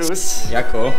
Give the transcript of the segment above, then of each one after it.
Serus. Jako?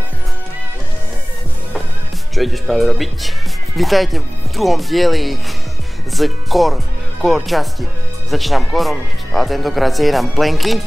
Čo ideš práve robiť? Vítajte v druhom dieli z core, core časti. Začínam korom a tentokrát si jedám plenky,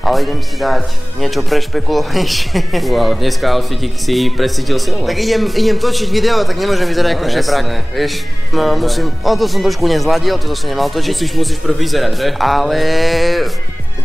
ale idem si dať niečo prešpekulovanejšie. Wow, dneska outfitik si presítil silno. tak idem, idem točiť video, tak nemôžem vyzerať No, ako žebrak, vieš. No, musím, o to som trošku nezladil, toto som nemal točiť. Musíš, musíš prv vyzerať, že? Ale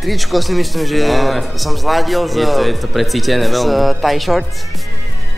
tričko si myslím, že No, som zladil z, Je to, je to precítené z veľmi. tie shorts.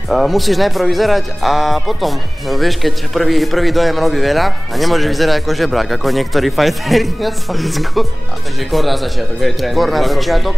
Uh, musíš najprv vyzerať a potom, no, vieš, keď prvý, prvý dojem robí veľa a nemôžeš vyzerať ako žebrak, ako niektorí fighteri na Slovensku. A takže kor na začiatok, hej, tréning. Skôr na začiatok.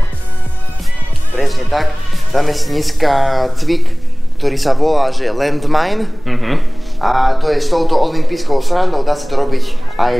Presne tak. Dáme si dneska cvik, ktorý sa volá, že landmine. Mhm. A to je s touto olympijskou srandou, dá sa to robiť aj,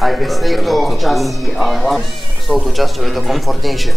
aj bez tejto časti, ale hlavne touto časťou je to komfortnejšie.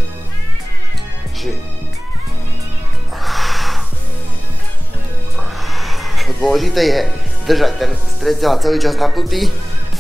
Takže... Dôležité je držať ten stred tela celý čas napnutý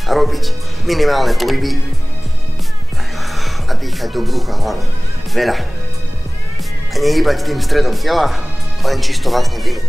a robiť minimálne pohyby a dýchať do brucha hlavne. Veľa. A nehýbať tým stredom tela, len čisto vlastne tými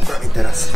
rukami teraz.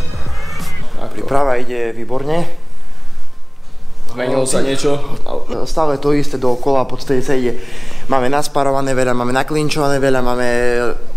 Príprava ide výborne. Zmenilo sa niečo? Stále to isté dookola, v podstate sa ide. Máme nasparované veľa, máme naklinčované veľa, máme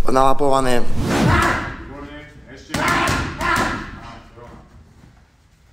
nalapované. Výborne, ešte. Á, rovno.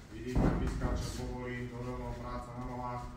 Vidíš, tam vyskáče povolí, to rovno práca na nohách.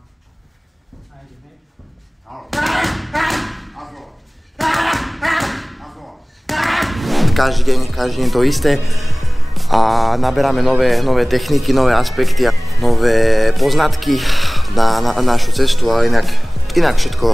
Áno. A znova. A znova. Každý deň, každý deň to isté. A naberáme nové, nové techniky, nové aspekty, nové poznatky na, na našu cestu, ale inak, inak všetko,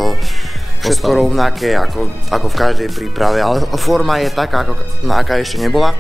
všetko Postavu. rovnaké ako, ako v každej príprave, ale forma je taká, ako, no, aká ešte nebola.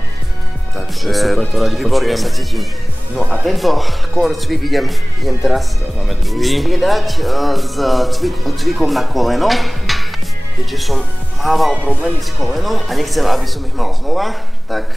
Takže To je super, to radi výborne počujem. sa cítim. No a tento core cvik idem, idem teraz Máme druhý. vystriedať e, s cvik, cvikom na koleno, keďže som mával problémy s kolenom a nechcem, aby som ich mal znova, tak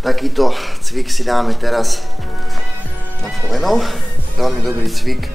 takýto cvik si dáme teraz na koleno. Veľmi dobrý cvik,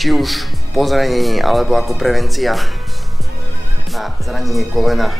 či už po zranení alebo ako prevencia na zranenie kolena,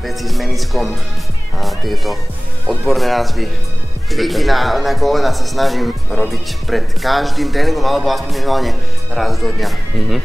veci s meniskom a tieto odborné názvy. Cviky na, na kolena sa snažím robiť pred každým tréningom alebo aspoň minimálne raz do dňa. Mhm.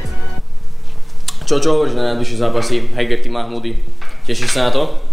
Čo, čo hovoríš na najbližšie zápasy Hegerty Mahmudy? Tešíš sa na to?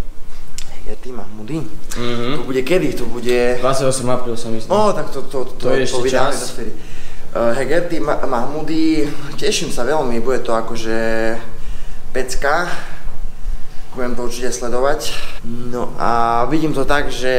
Tým Mahmudi. Mhm. To bude kedy? To bude... 28. apríl sa myslím. No, tak to, to, to, To je ešte vydáme čas. vtedy. Uh, Hegerty Ma- Mahmudi, teším sa veľmi, bude to akože pecka. Budem to určite sledovať. No a vidím to tak, že,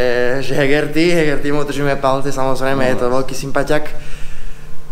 že Hegerty, Hegerty mu držíme palce, samozrejme, je to veľký sympatiak.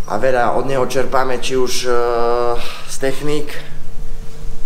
A veľa od neho čerpáme, či už uh, z techník,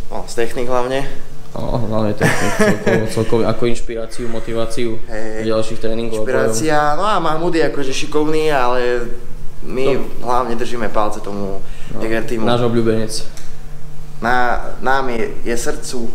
no z techník hlavne, No, hlavne to celkovo, celkovo ako inšpiráciu, motiváciu Hej. ďalších tréningov. a. Inšpirácia, no a Mahmud je akože šikovný, ale my To- hlavne držíme palce tomu no, Hegertimu. Náš obľúbenec. Na, nám je, je srdcu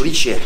bližšie.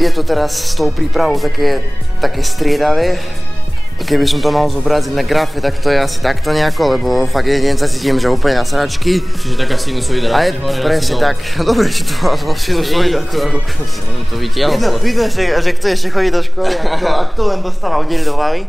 Je to teraz s tou prípravou také, také striedavé. Keby som to mal zobraziť na grafe, tak to je asi takto nejako, lebo fakt jeden deň sa cítim, že úplne na sračky. Čiže taká sinusoida. A raz je si hore, presne tak. Dobre, či to mal sinusoida. On to vytiahol. Vidno, vidno že, že kto ešte chodí do školy a kto, a kto len dostáva udeli do hlavy.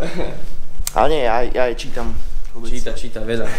Ale nie, ja, ja aj čítam. vôbec. Číta, číta, veda.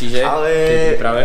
Čiže, Ale- keď príprave.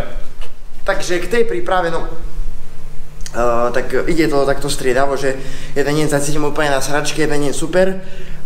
Takže k tej príprave, no, uh, tak ide to takto striedavo, že jeden deň sa cítim úplne na sračke, jeden deň super,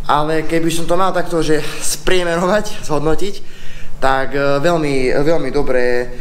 ale keby som to mal takto, že spriemerovať, zhodnotiť, tak uh, veľmi, veľmi dobré,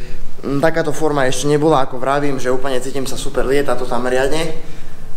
mm, takáto forma ešte nebola, ako vravím, že úplne cítim sa super, lieta to tam riadne,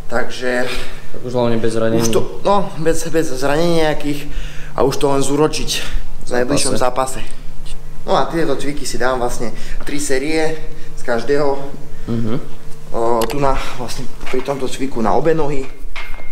takže Tak už hlavne bez zranení. už to, no, bez, bez zranení nejakých a už to len zúročiť v najbližšom zápase. No a tieto cviky si dám vlastne 3 série z každého. Mhm. O, tu na, vlastne pri tomto cviku na obe nohy,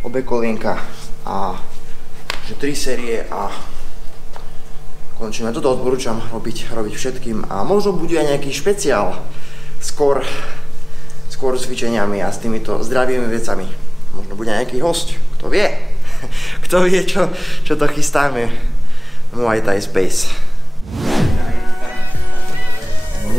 obe kolienka a že 3 série a končíme. Toto odporúčam robiť, robiť všetkým a možno bude aj nejaký špeciál skôr, skôr cvičeniami a s týmito zdravými vecami. Možno bude nejaký host, kto vie, kto vie, čo, čo to chystáme Muay Thai Space.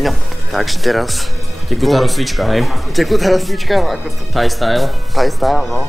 No, takže teraz Tekutá rozcvička, hej? tekutá rozcvička, no ako to Thai style. Thai style, no.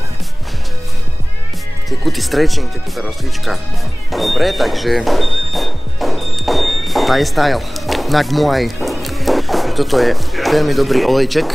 Tekutý stretching, tekutá rozcvička. Dobre, takže Thai style, Nag Muay. Toto je veľmi dobrý olejček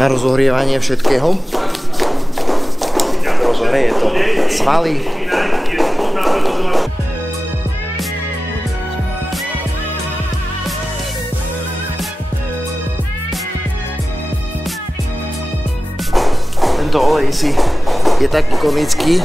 na rozohrievanie všetkého. Rozohreje to svaly. Tento olej si je tak ikonický,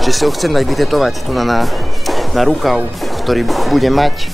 že si ho chcem dať vytetovať tu na, na, na rukav, ktorý bude mať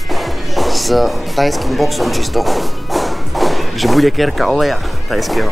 s tajským boxom čisto. Takže bude kerka oleja tajského.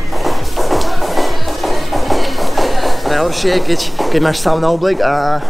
Najhoršie je, keď, keď máš sauna oblek a,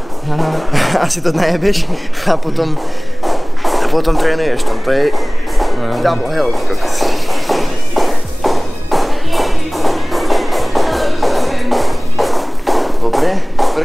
a si to najebeš a potom, a potom trénuješ tam. To je double hell.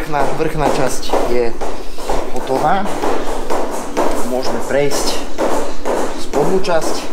Vrchná, vrchná časť je hotová. Môžeme prejsť spodnú časť.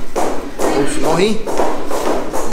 Tu sú nohy.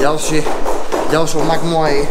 Ďalšie, ďalšou magmou aj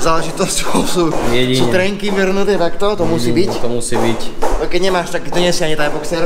záležitosťou sú, Jedine. sú trenky vrnuté takto, to musí byť. To musí byť. No keď nemáš taký, to nie si ani Thai boxer,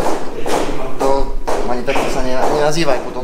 to ani takto sa ne, nenazývaj potom.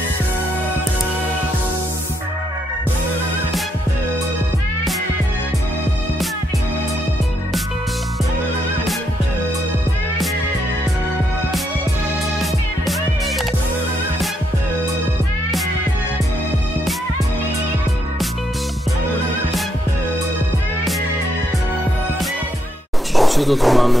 Čiže čo to tu máme?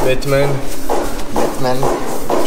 Batman. Batman.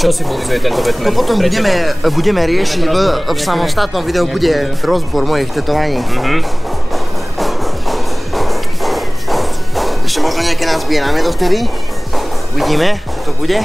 Čo symbolizuje tento Batman? No potom pre budeme, budeme riešiť, v, v samostatnom videu bude video. rozbor mojich tetovaní. Mhm. Ešte možno nejaké nás na dovtedy. Uvidíme, čo to bude.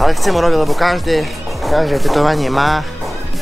Ale chcem ho robiť, lebo každé, každé tetovanie má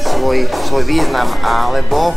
svoj, svoj význam alebo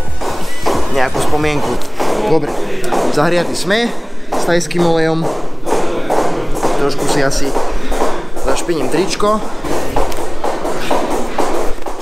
nejakú spomienku. Dobre, zahriatí sme s tajským olejom. Trošku si asi zašpiním tričko.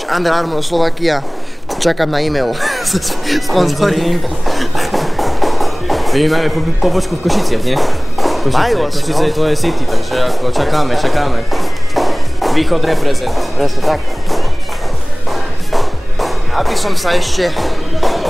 Under Armour Slovakia. Čakám na e-mail s sponsoring. My máme po, pobočku v Košiciach, nie? Košice, Majú asi, Košice no. je tvoje city, takže ako čakáme, čakáme. Východ reprezent. Presne tak. Aby som sa ešte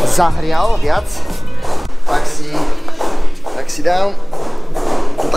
zahrial viac, tak si, tak si dám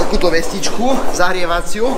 takúto vestičku zahrievaciu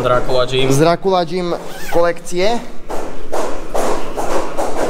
Dracula Gym. z Dracula Gym kolekcie,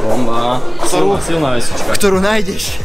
Bomba. Ktorú- Silná, silná vesička. ktorú nájdeš.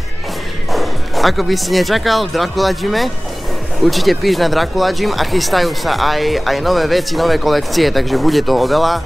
Ako by si nečakal v Dracula Gyme, určite píš na Dracula Gym a chystajú sa aj, aj nové veci, nové kolekcie, takže bude toho veľa.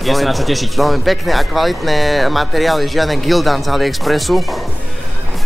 Je sa na čo tešiť. Veľmi pekné a kvalitné materiály, žiadne Gildan z AliExpressu.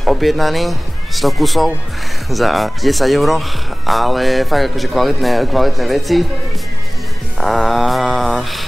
Objednaný 100 kusov za 10 euro, ale fakt akože kvalitné, kvalitné veci. A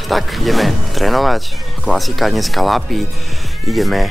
tak, ideme trénovať. Klasika dneska lapy. Ideme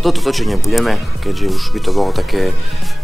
toto točiť nebudeme, keďže už by to bolo také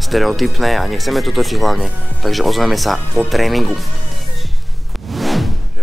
stereotypné a nechceme to točiť hlavne, takže ozveme sa po tréningu.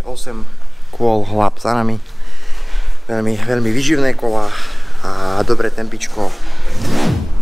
8 kôl hlap za nami. Veľmi, veľmi vyživné kola a dobré tempičko.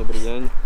Dobrý deň.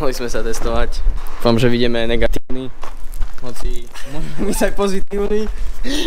Mohli sme sa testovať. Dúfam, že vidíme negatívny. Hoci môžeme byť aj pozitívny.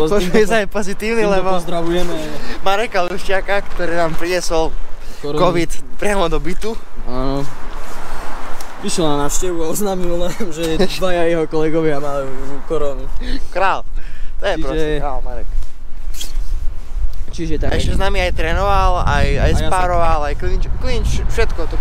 Môžeme ísť aj pozitívny, lebo pozdravujeme Mareka Lušťáka, ktorý nám priniesol koronu. COVID priamo do bytu. Áno. Išiel na návštevu a oznámil nám, že dvaja jeho kolegovia majú koronu. Král. To je Čiže- proste král Marek. Čiže tak. ešte s nami aj trénoval, aj, aj spároval, aj klinč, klinč, všetko to.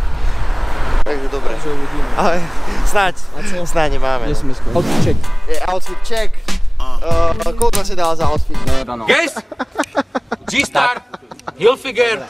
Takže dobre. Takže uvidíme. Ale snáď, snáď nemáme. Kde No. sme skôr? Outcheck. Je outfit check. Uh, koľko si dal za outfit? Guys, G-Star, Hilfiger,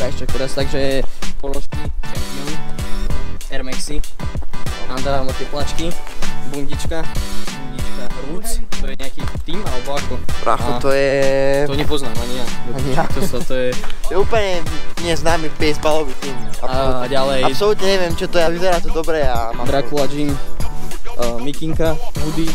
Ešte teraz, takže položky, Air Maxi, Under Armour teplačky, bundička, bundička Roots, to je nejaký tým alebo ako? Prachu, A to je... To nepoznám ani ja. Ani ja. To, sa, to je... To je úplne neznámy baseballový tým. A ďalej Absolútne neviem, čo to je, vyzerá to dobre a mám Dracula Jim, uh, Mikinka, Woody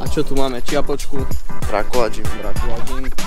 a čo tu máme? Čiapočku. Dracula Jim,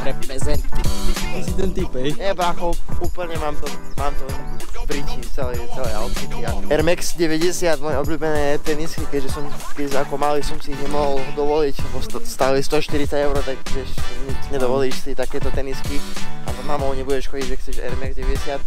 reprezent. Ty si ten typ, hej? Nie, brácho, úplne mám to, mám to bríči, celé, celé outfity. Air Max 90, moje obľúbené tenisky, keďže som, keď ako malý som si ich nemohol dovoliť, lebo stáli 140 eur, tak vieš, ne- nedovolíš si takéto tenisky a s mamou nebudeš chodiť, že chceš Air Max 90.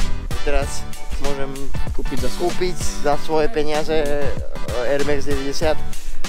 Teraz môžem Kúpiť za kúpiť za svoje peniaze eh, Air Max 90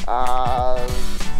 a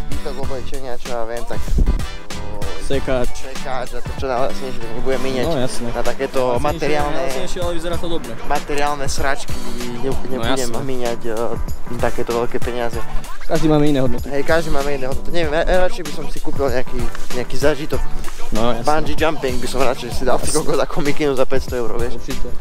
zbytok oblečenia, čo ja viem, tak o, Sekáč. čekáč a to čo najlacnejšie, tak nebudem míňať No jasné. na takéto materiálne, Lacnejšie, ale vyzerá to dobre. materiálne sračky, ne, nebudem jasné. míňať uh, takéto veľké peniaze. Každý máme iné hodnoty. Hej, každý máme iné hodnoty. Neviem, ra- radšej by som si kúpil nejaký, nejaký zažitok. No jasné. Bungee jumping by som radšej si dal ty kokos ako mikinu za 500 eur, vieš. Určite.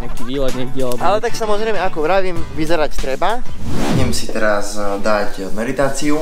Nejaký výlet niekde, alebo... Ale tak samozrejme, ako vravím, vyzerať treba. Idem si teraz dať meditáciu.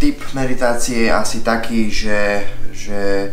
Typ meditácie je asi taký, že, že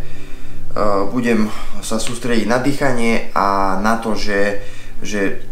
uh, budem sa sústrediť na dýchanie a na to, že, že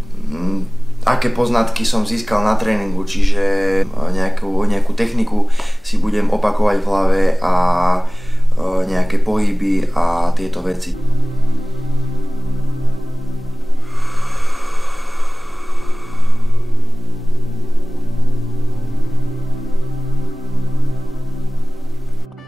aké poznatky som získal na tréningu, čiže eh, nejakú, nejakú techniku si budem opakovať v hlave a eh, nejaké pohyby a tieto veci.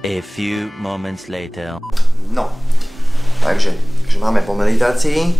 A few moments later. No, takže, takže máme po meditácii.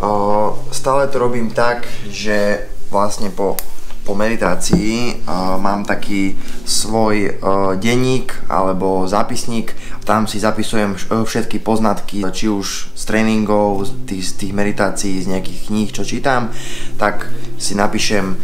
O, stále to robím tak, že vlastne po, po meditácii o, mám taký svoj o, denník alebo zápisník. Tam si zapisujem vš- všetky poznatky, či už z tréningov, z tých, z tých meditácií, z nejakých kníh, čo čítam, tak si napíšem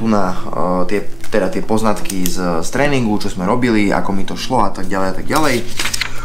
tu na tie, teda tie poznatky z, z tréningu, čo sme robili, ako mi to šlo a tak ďalej a tak ďalej.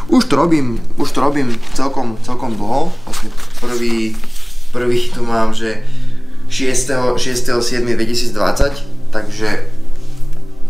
Už to robím, už to robím celkom, celkom dlho. Vlastne prvý, prvý tu mám, že 6. 6.7.2020, takže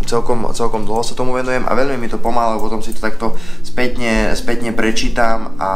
celkom, celkom dlho sa tomu venujem a veľmi mi to pomáha, potom si to takto spätne, spätne prečítam a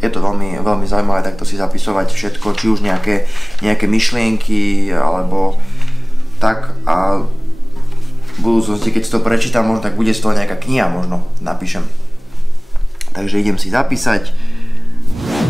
je to veľmi, veľmi zaujímavé takto si zapisovať všetko, či už nejaké, nejaké myšlienky alebo tak a v budúcnosti, keď si to prečítam, možno tak bude z toho nejaká kniha, možno napíšem. Takže idem si zapísať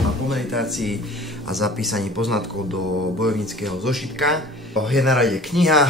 a po meditácii a zapísaní poznatkov do bojovníckého zošitka. Je na rade kniha.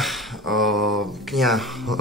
Kniha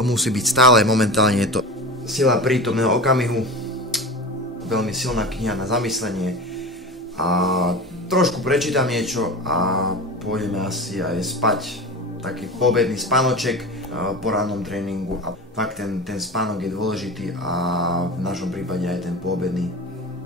musí byť stále, momentálne je to Sila prítomného okamihu. Veľmi silná kniha na zamyslenie. A trošku prečítam niečo a pôjdeme asi aj spať. Taký pobedný spánoček po rannom tréningu a fakt ten, ten spánok je dôležitý a v našom prípade aj ten poobedný.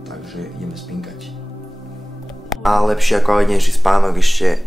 Takže ideme spinkať. A lepší a kvalitnejší spánok ešte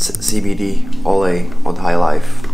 CBD olej od High Life.